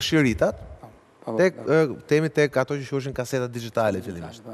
shiritat tek themi tek ato që quheshin kasetat dixhitale fillimisht.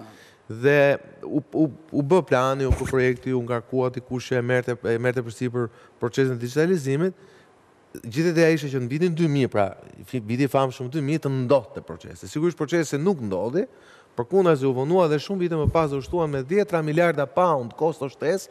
Dhe u u u bë plani, u bë projekti, u ngarkua dikush që e merrte e merrte përsipër procesin e dixhitalizimit. Gjithë ideja ishte që në vitin 2000, pra viti i famshëm 2000 të ndodhte procesi. Sigurisht procesi nuk ndodhi, përkundazi u vonua dhe shumë vite më pas u shtuan me dhjetëra miliarda pound kosto shtesë.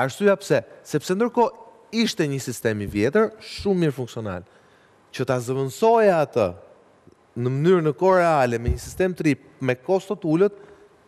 Arsyeja pse? Sepse ndërkohë ishte një sistem i vjetër, shumë mirë funksional. që ta zëvendësoje atë në mënyrë në kohë reale me një sistem të ri me kosto të ulët,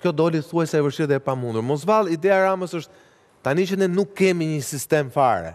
kjo doli thuajse e vështirë dhe e pamundur. Mos vallë, ideja e Ramës është tani që ne nuk kemi një sistem fare,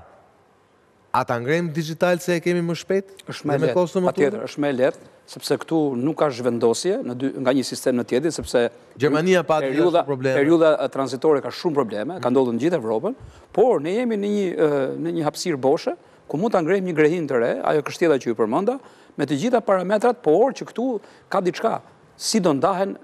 a ta ngremë dixhital se e kemi më shpejt dhe me kosto më të ulët? Patjetër, është më e lehtë, sepse këtu nuk ka zhvendosje nga një sistem në tjetrin, sepse periudha tranzitore ka shumë probleme, ka ndodhur në gjithë Evropën, por ne jemi në një hapësirë boshe, ku mund ta ngrejmë një grehinë të re, ajo kështjella që ju përmenda, me të gjitha parametrat, por që këtu ka diçka, si do ndahen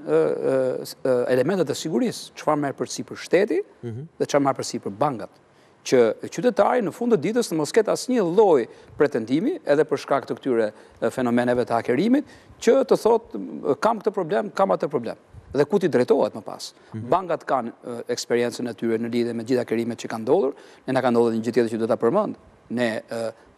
elementet e sigurisë, çfarë merr përsipër shteti mhm. dhe çfarë marrin përsipër bankat që qytetari në fund të ditës të mos ketë asnjë lloj pretendimi edhe për shkak të këtyre fenomeneve të hakerimit që të thotë kam këtë problem, kam atë problem dhe ku t'i drejtohet më pas. Bankat kanë eksperiencën e tyre në lidhje me gjithë hakerimet që kanë ndodhur. Ne na ka ndodhur një gjë tjetër që do ta përmend. Ne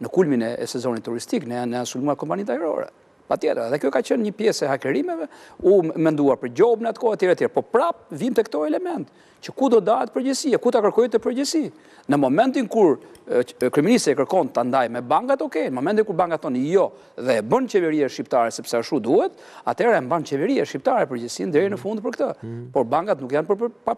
në kulmin e sezonit turistik na janë sulmuar kompanitë ajrore. Patjetër, edhe kjo ka qenë një pjesë e hakerimeve, u menduar për gjobë në atë kohë etj etj. Po prap vim te këto element, që ku do dahet përgjegjësia, ku ta kërkojë atë përgjegjësi. Në momentin kur kryeministri e kërkon ta ndajë me bankat, ok, në momentin kur bankat thonë jo, dhe e bën qeveria shqiptare sepse ashtu duhet, atëherë e mban qeveria shqiptare përgjegjësinë deri në mhm. fund për këtë. Mhm. Por bankat nuk janë prapë pa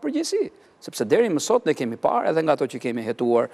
përgjegjësi, sepse deri më sot ne kemi parë edhe nga ato që kemi hetuar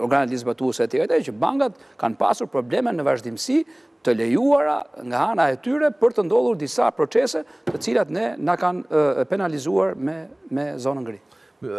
organet ligjzbatuese etj etj që bankat kanë pasur probleme në vazhdimësi të lejuara nga ana e tyre për të ndodhur disa procese të cilat ne na kanë penalizuar me me zonën gri.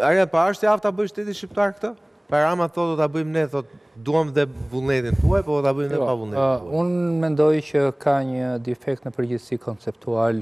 Arja, po është i aftë ta bëjë shteti shqiptar këtë? Po Rama thotë do ta bëjmë ne, thotë duam dhe vullnetin tuaj, po do ta bëjmë edhe jo, pa vullnetin tuaj. Unë mendoj që ka një defekt në përgjithësi konceptual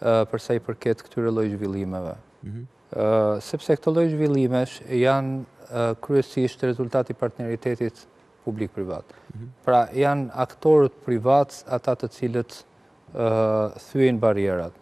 për sa i përket këtyre lloj zhvillimeve. Mhm. Sepse këto lloj zhvillimesh janë kryesisht rezultat i partneritetit publik-privat. Mhm. Pra janë aktorët privat ata të cilët thyejnë barrierat.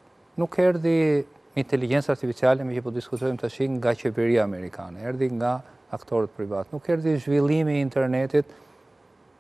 Nuk erdhi inteligjenca artificiale meqë po diskutojmë tashi nga qeveria amerikane, erdhi nga aktorët privatë. Nuk erdhi zhvillimi i internetit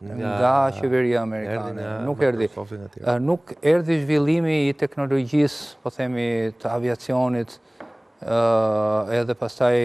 nga qeveria amerikane. Nuk erdhi. Nuk erdhi zhvillimi i teknologjisë, po themi, të aviacionit, edhe pastaj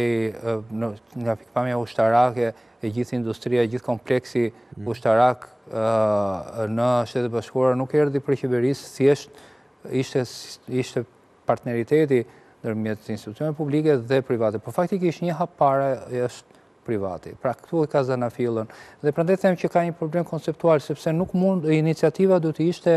nga pikëpamja ushtarake, e gjithë industria, i gjithë kompleksi mm. ushtarak në Shtetet e Bashkuara, nuk erdhi prej qeverisë, thjesht ishte partneriteti ndërmjet institucioneve publike dhe private. Po faktikisht një hap para është privati. Pra këtu e ka zanafillën. Dhe prandaj them që ka një problem konceptual, sepse nuk mund, iniciativa duhet të ishte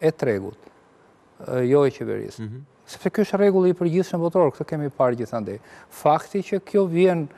e tregut, jo e qeverisë. Mhm. Sepse kjo është rregulli i përgjithshëm botëror, këtë kemi parë gjithandej. Fakti që kjo vjen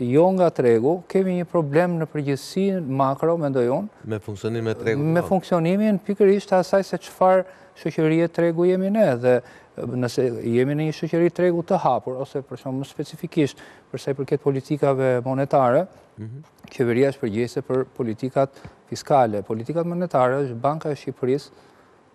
Jo nga tregu, kemi një problem në përgjithësi makro, mendoj unë. Me funksionimin e tregut. Me funksionimin pikërisht të asaj se çfarë shoqërie tregu jemi ne dhe nëse jemi ne një shoqëri tregu të hapur ose për shembull më specifikisht për sa i përket politikave monetare, mhm. qeveria është përgjegjëse për politikat fiskale. Politikat monetare është Banka e Shqipërisë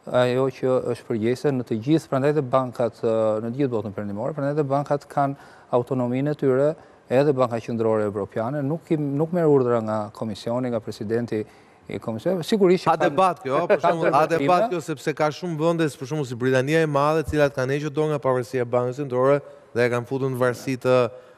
ajo që është përgjegjëse në të gjithë, prandaj dhe bankat në të gjithë botën perëndimore, prandaj dhe bankat kanë autonominë e tyre, edhe Banka Qendrore Evropiane, nuk i nuk merr urdhra nga komisioni, nga presidenti i komisionit. Sigurisht që ka debat kjo, për shembull, ka debat kjo sepse ka shumë vende, për shembull si Britania e Madhe, të cilat kanë hequr dorë nga pavarësia e Bankës Qendrore dhe e kanë futur në varësi të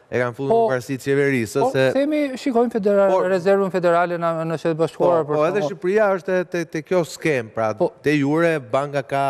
E kanë futur në varësi të qeverisë, se... Po, themi, shikojmë federal, rezervën federale në Shtetet e Bashkuara, për të... Po, edhe Shqipëria është te kjo skemë, pra, po. de jure, banka ka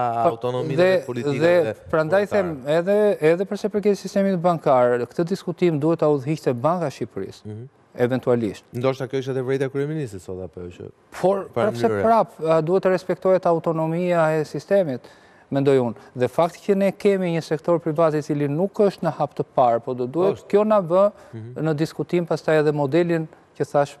po, autonomi dhe politikë dhe... Dhe, prandaj them, edhe për sa i përket sistemit bankar, këtë diskutim duhet ta udhëhiqte Banka e Shqipërisë, mhm. eventualisht. Ndoshta kjo ishte dhe vërejtja e kryeministrit, sot apë, që... Por, prapëseprapë, duhet të respektohet autonomia e sistemit, mendoj unë. Dhe fakti që ne kemi një sektor privat i cili nuk është në hap të parë, po do duhet kjo na vë mhm. në diskutim pastaj edhe modelin që thashë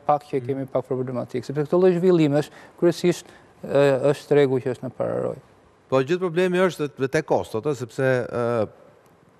pak që kemi pak problematik. Sepse këto lloj zhvillimesh kryesisht është tregu që është në pararojë. Po gjithë problemi është dhe te kostot, ë, sepse ë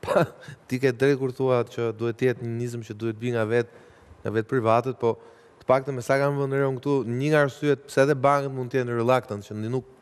pa, ti ke të drejtë kur thua që duhet të jetë një nismë që duhet të vijë nga vetë nga vetë privatët, po të paktën me sa kam vënë re unë këtu, një nga arsyet pse edhe bankat mund të jenë reluctant që nuk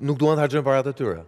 nuk duan të harxhojnë paratë e tyre.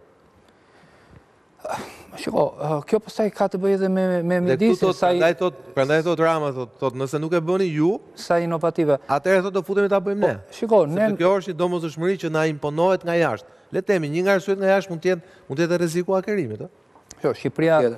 Shiko, kjo pastaj ka të bëjë edhe me me mjedisin sa i thotë, prandaj thotë Rama thotë, thotë nëse nuk e bëni ju, sa inovative. Atëherë thotë do futemi ta bëjmë po, ne. Shiko, ne kjo është një domosdoshmëri që na imponohet nga jashtë. Le të themi, një nga arsyet nga jashtë mund të jetë mund të jetë rreziku i hakerimit, ë. Jo, Shqipëria ka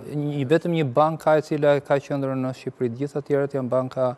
vetëm një bankë e cila ka qendrën në Shqipëri, të gjitha të tjerat janë banka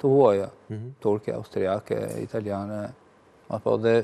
të huaja, mhm. turke, austriake, italiane, apo dhe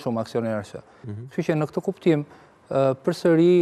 shumë aksionerë që. Mhm. Kështu që në këtë kuptim, përsëri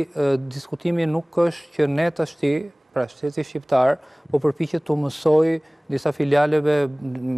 diskutimi nuk është që ne tashti, pra shteti shqiptar, po përpichet t'u mësojë disa filialeve,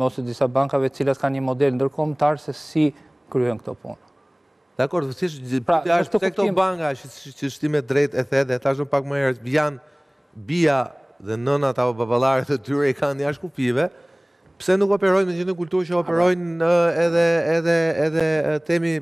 ose disa bankave të cilat kanë një model ndërkombëtar se si kryhen këto punë. Dakord, pse pra këto banka, që ti me të drejtë e the, dhe thashë pak më herët, janë bija dhe nënat apo baballarët e tyre i kanë jashtë kufijve, Pse nuk operojnë me të njëjtën kulturë që operojnë edhe edhe edhe themi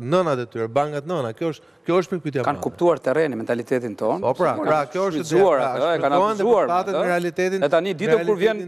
nënat e tyre, bankat nëna. Kjo është kjo është pikëpyetja. Kanë kuptuar terrenin, mentalitetin tonë. Po pra, pra kjo është dëgjuar, pra, e kanë kuptuar patjetër realitetin. E tani ditën kur vjen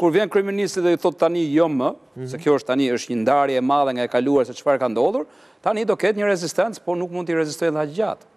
kur vjen kryeministri dhe i thotë tani jo më, mhm. se kjo është tani është një ndarje e madhe nga e kaluara se çfarë ka ndodhur, tani do ketë një rezistencë, por nuk mund t'i rezistojnë dhe gjatë.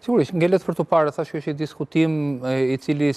Sigurisht, ngelet për t'u parë, thashë është një diskutim i cili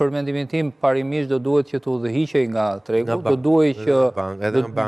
Për mendimin tim, parimisht do duhej që të udhëhiqej nga tregu, do duhej që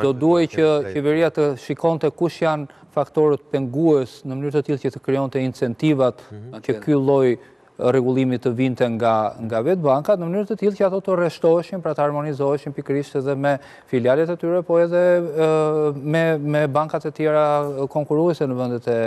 do duhej që qeveria të shikonte kush janë faktorët pengues në mënyrë të tillë që të krijonte incentivat që ky lloj rregullimi të vinte nga nga vetë bankat, në mënyrë të tillë që ato të rreshtoheshin, pra të harmonizoheshin pikërisht edhe me filialet e tyre, po edhe me me bankat e tjera konkurruese në vendet e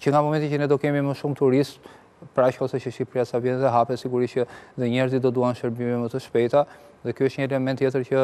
që nga momenti që ne do kemi më shumë turistë Pra që ose që Shqipëria sa vjen dhe hapet, sigurisht që dhe njerëzit do duan shërbime më të shpejta, dhe kjo është një element tjetër që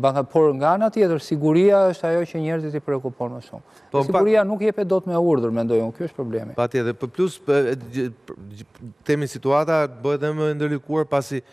banka, por nga ana tjetër, siguria është ajo që njerëzit i preokupon më shumë. Po, siguria nuk jepet dot me urdhër, mendoj unë, kjo është problemi. Patjetër, për plus, themi situata, bëhet edhe më e ndërlikuar, pasi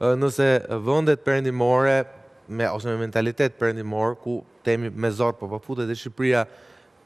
nëse vendet perëndimore, ose me mentalitet perëndimor, ku themi me zor, po po po futet edhe Shqipëria,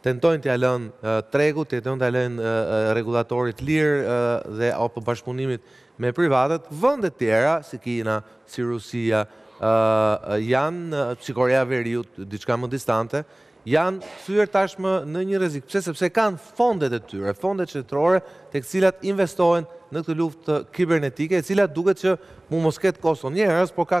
tentojnë t'ia lënë tregut, tentojnë t'ia lënë rregullatorit të lirë dhe apo bashkëpunimit me privatët, vende të tjera si Kina, si Rusia, janë si Koreja e Veriut, diçka më distante, janë kthyer tashmë në një rrezik. Pse? Sepse kanë fondet e tyre, fondet shtetërore të cilat investohen në këtë luftë kibernetike, e cila duket që mund mos ketë kosto njerëz, por ka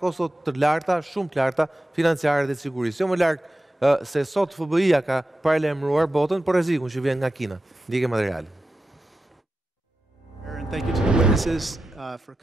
kosto të larta, shumë të larta, financiare dhe sigurisë. Jo më larg ë se sot FBI-ja ka paralajmëruar botën për rrezikun që vjen nga Kina. Ndjekim materialin.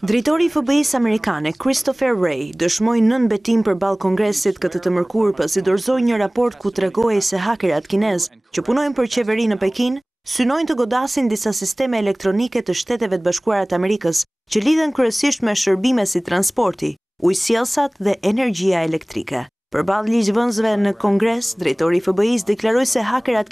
Drejtori i FBI-së amerikane, Christopher Wray, dëshmoi nën betim përballë Kongresit këtë të mërkurë pasi dorëzoi një raport ku tregohej se hakerat kinezë, që punojnë për qeverinë në Pekin, synojnë të godasin disa sisteme elektronike të Shteteve të Bashkuara të Amerikës, që lidhen kryesisht me shërbime si transporti. Ujësjellësat dhe energjia elektrike. Përballë ligjvënësve në Kongres, drejtori i FBI-së deklaroi se hakerat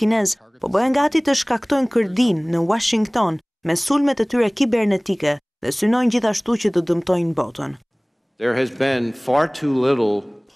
kinezë po bëhen gati të shkaktojnë kërdinë në Uashington me sulmet e tyre kibernetike dhe synojnë gjithashtu që të dëmtojnë botën.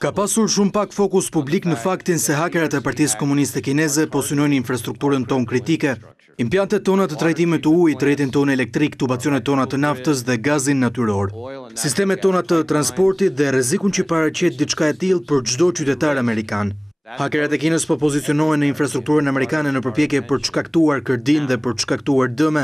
Ka pasur shumë pak fokus publik në faktin se hakerat e Partisë Komuniste Kineze po synojnë infrastrukturën tonë kritike. Impiantet tona të trajtimit të ujit, rrjetin tonë elektrik, tubacionet tona të naftës dhe gazin natyror, sistemet tona të transportit dhe rrezikun që paraqet diçka e tillë për çdo qytetar amerikan. Hakerat e Kinës po pozicionohen në infrastrukturën amerikane në përpjekje për të shkaktuar kërdinë dhe për të shkaktuar dëme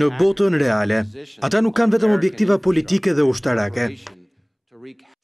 në botën reale. Ata nuk kanë vetëm objektiva politike dhe ushtarake.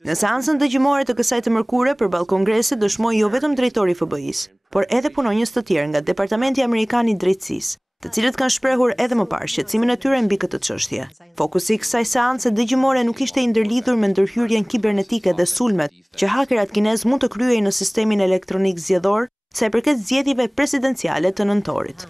Në seancën dëgjimore të kësaj të mërkure përballë Kongresit dëshmoi jo vetëm drejtori i FBI-së, por edhe punonjës të tjerë nga Departamenti Amerikan i Drejtësisë, të cilët kanë shprehur edhe më parë shqetësimin e tyre mbi këtë çështje. Fokusi i kësaj seance dëgjimore nuk ishte i ndërlidhur me ndërhyrjen kibernetike dhe sulmet që hakerat kinezë mund të kryejnë në sistemin elektronik zgjedhor sa i përket zgjedhjeve presidenciale të nëntorit.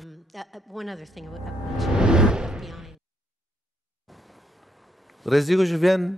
Rreziku që vjen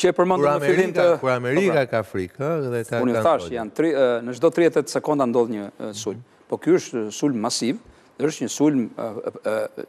që e përmendët në fillim të kur Amerika ka frikë, ëh, dhe ata kanë. Unë thashë janë në çdo 30 sekonda ndodh një sulm. Po ky është sulm masiv, është një sulm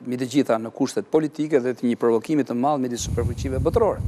mbi të gjitha në kushtet politike dhe të një provokimi të madh midis superfuqive botërore.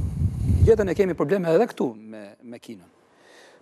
Gjithashtu kemi probleme edhe këtu me Kinën.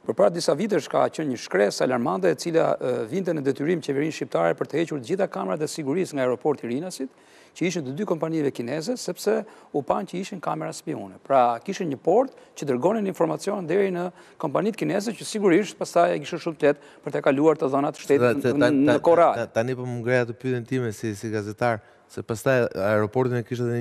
Përpara disa vitesh ka qenë një shkresë alarmante e cila vinte në detyrim qeverinë shqiptare për të hequr të gjitha kamerat e sigurisë nga aeroporti i Rinasit, që ishin të dy kompanive kineze, sepse u panë që ishin kamera spiune. Pra, kishin një portë që dërgonin informacion deri në kompanitë kineze, që sigurisht pastaj e kishin shumë të lehtë për t'ia kaluar të dhënat shtetit në korat. Tani po ma ngre atë pyetjen time si gazetare, Se pastaj aeroportin e kishte edhe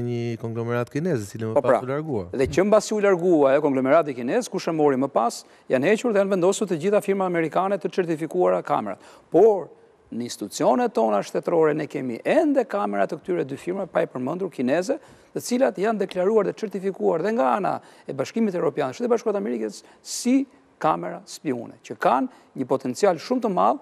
një konglomerat kinez, i cili më pas pra, u largua. Dhe që mbasi u largua ai konglomerati kinez, kush e mori më pas, janë hequr dhe janë vendosur të gjitha firma amerikane të certifikuara kamerat. Por, në institucionet tona shtetërore ne kemi ende kamera të këtyre dy firma pa i përmendur kineze, të cilat janë deklaruar dhe certifikuar dhe nga ana e Bashkimit Evropian, Shteteve të Bashkuara të Amerikës si kamera spiune, që kanë një potencial shumë të madh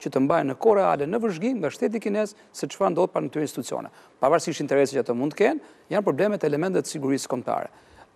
që të mbajnë në kohë reale në vëzhgim nga shteti kinez se çfarë ndodh pranë këtyre institucione. Pavarësisht interesit që ato mund të kenë, janë probleme të elementëve të sigurisë kombëtare.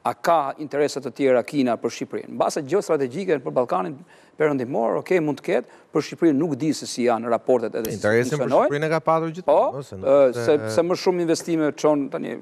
A ka interesa të tjera Kina për Shqipërinë? Mbase gjeostrategjike për Ballkanin Perëndimor, ok, mund të ketë, për Shqipërinë nuk di se si janë raportet edhe si funksionojnë. Interesin për Shqipërinë e ka patur gjithmonë, po, se më shumë investime çon tani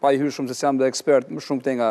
pa i hyrë shumë se s'jam dhe ekspert, më shumë këtej nga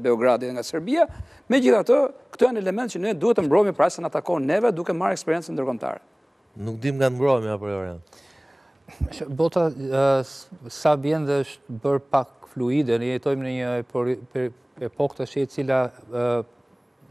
Beogradi dhe nga Serbia, Megjithatë, këto janë elementë që ne duhet të mbrohemi prapë se na takon neve duke marrë eksperiencën ndërkombëtare. Nuk dimë nga mbrohemi apo jo. Bota sa vjen dhe është bërë pak fluide, ne jetojmë në një epokë tashmë e cila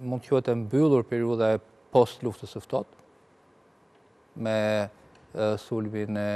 mund të quhet e mbyllur periudha e post luftës së ftohtë, me sulmin e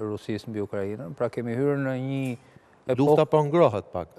Rusisë mbi Ukrajinën. Pra kemi hyrë në një epokë... Lufta po ngrohet pak.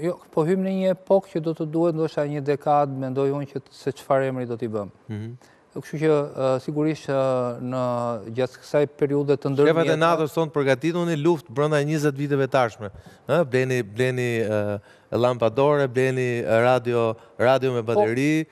Jo, po hyjmë në një epokë që do të duhet, ndoshta një dekadë, mendoj unë që se çfarë emri do t'i vëmë. Mhm. Kështu që sigurisht ne gjatë kësaj periude të ndërmjetme... Shefat e NATO-s thonë përgatituni luftë brenda 20 viteve të ardhshme. Bleni llamba dore, bleni radio, radio me bateri,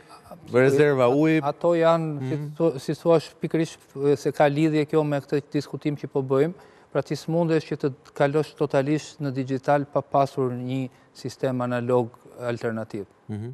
rezerva uji. Ato janë, si thua, pikërisht se ka lidhje kjo me këtë diskutim që po bëjmë, pra ti s'mundesh që të kalosh totalisht në digjital pa pasur një sistem analog alternativ. Mhm.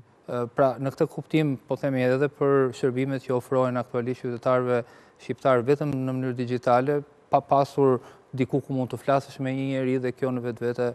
Pra, në këtë kuptim, po themi edhe për shërbimet që ofrohen aktualisht qytetarëve shqiptarë vetëm në mënyrë digjitale, pa pasur diku ku mund të flasësh me një njeri dhe kjo në vetvete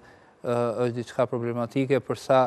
është diçka problematike për sa,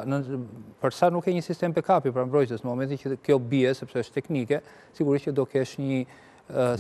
për sa nuk ke një sistem backup-i pra mbrojtës në momentin që kjo bie, sepse është teknike, sigurisht që do kesh një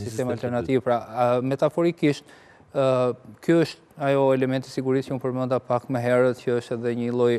sistem alternativ. Pra, metaforikisht, kjo është ajo elementi i sigurisë që unë përmenda pak më herët, që është edhe një lloj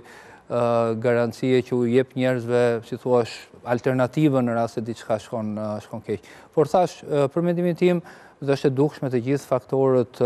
garancie që u jep njerëzve, si thua, alternativën në rast se diçka shkon keq. Por thashë, për mendimin tim, Dhe është e dukshme të gjithë faktorët,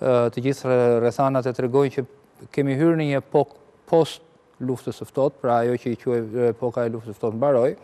të gjithë rrethanat e tregojnë që kemi hyrë në një epokë post luftës së ftohtë, pra ajo që quhej epoka e luftës së ftohtë mbaroi,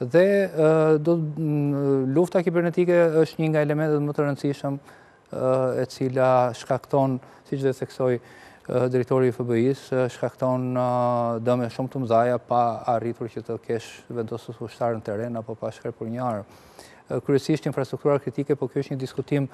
dhe lufta kibernetike është një nga elementët më të rëndësishëm e cila shkakton, siç dhe theksoi drejtori i FBI-së, shkakton dëme shumë të mëdha pa arritur që të kesh vendosur ushtarë në terren apo pa shkrepur një armë. kryesisht infrastruktura kritike, po kjo është një diskutim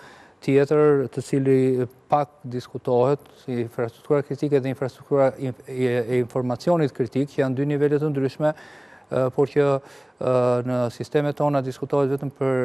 tjetër i cili pak diskutohet, infrastruktura kritike dhe infrastruktura e informacionit kritik, që janë dy nivele të ndryshme, por që në sistemet tona diskutohet vetëm për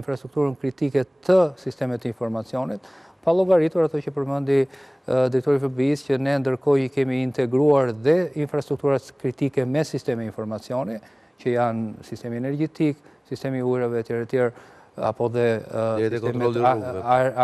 infrastrukturën kritike të sistemeve të informacionit, pa llogaritur ato që përmendi drejtori i FBI-së, që ne ndërkohë i kemi integruar dhe infrastrukturat kritike me sisteme informacioni, që janë sistemi energjetik, sistemi i ujërave e tjerë e tjerë, apo dhe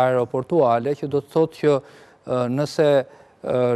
aeroportuale, që do të thotë që nëse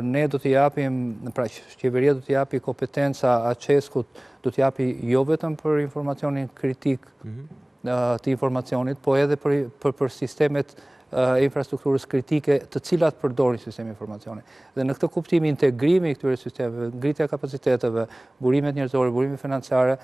ne do t'i japim, pra qeveria do t'i japi kompetenca AKCESK-ut, do t'i japi jo vetëm për informacionin kritik mhm. të informacionit, po edhe për sistemet e infrastrukturës kritike të cilat përdorin sisteme informacioni. Dhe në këtë kuptim integrimi i këtyre sistemeve, ngritja e kapaciteteve, burimet njerëzore, burimet financiare,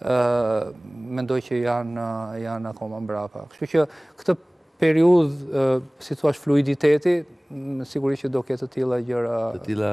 mendoj që janë akoma mbrapa. Kështu që këtë periudhë, si të thuash fluiditeti, sigurisht që do ketë të tilla gjëra... Të tilla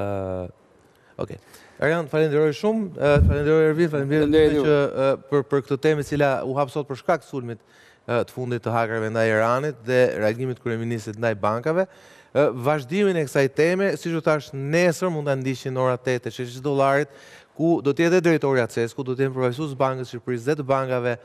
Ok. Arjan, të falenderoj shumë, të falenderoj Ervin, falenderoj që për këtë temë e cila u hap sot për shkak të sulmit të fundit të hakerëve ndaj Iranit dhe reagimit të kryeministrit ndaj bankave. Vazhdimin e kësaj teme, siç thashë nesër, mund ta ndiqni ora 8 te Gjashta e dollarit, ku do të jetë dhe drejtori i AKCESK-ut, do të jenë përfaqësues të Bankës së Shqipërisë dhe të bankave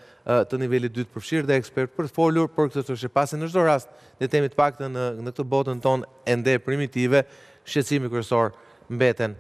të nivelit të dytë përfshirë dhe ekspertë për të folur për këtë çështje pasi në çdo rast e themi të paktën në këtë botën tonë ende primitive, shqetësimi kryesor. mbeten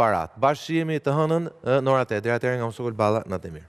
paratë. Bashkë shihemi të hënën në orën tetë. Deri atëherë nga unë Sokol Balla, natë e mirë.